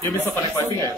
Dia bisa connect wifi nggak ya?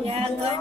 Ya, gue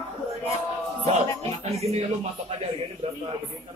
Bal, enakan gini lu matok aja harganya berapa begini kan?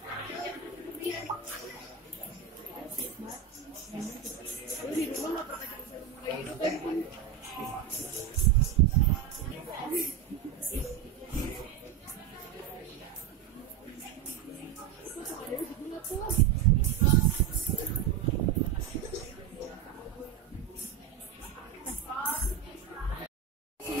Tapi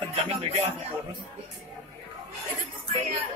terjamin mereka langsung bonus. Itu tuh kayak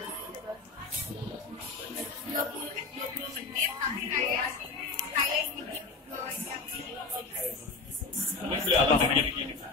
20 20 menit tapi kayak kayak sedikit. Gue beli jadi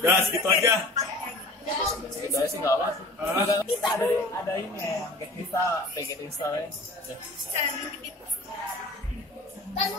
Udah segitu aja. Gitu aja sih nggak apa. Kita ada ada ini ya, get bisa pengen install ya. Cara dikit. Lalu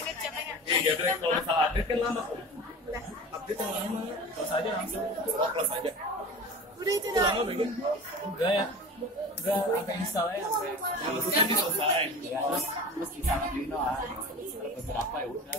Ingat caranya. Iya, Dre, kalau misalnya update kan lama kok. Update yang lama, close aja langsung, close aja. Udah itu Itu dah. lama bego. Enggak ya. Enggak sampai install ya sampai Yang ini selesai. ya terus terus lagi doang. Beberapa ya udah.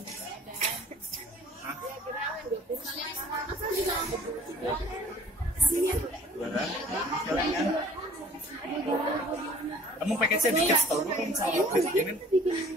Sekalian kan? Kamu paketnya dikit gue kalau misalnya update gini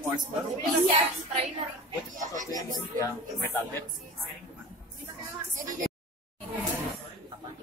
points baru. Iya, trainer. Gue cepat waktu yang ini yang metadata.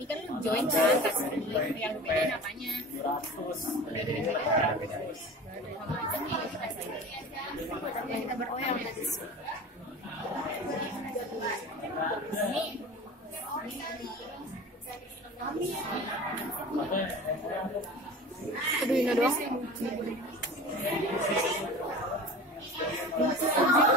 Ini kan join kan, yang. 200 Yang kita beroyang tadi. Aduh, ini doang.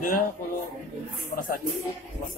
udah kalau merasa cukup buat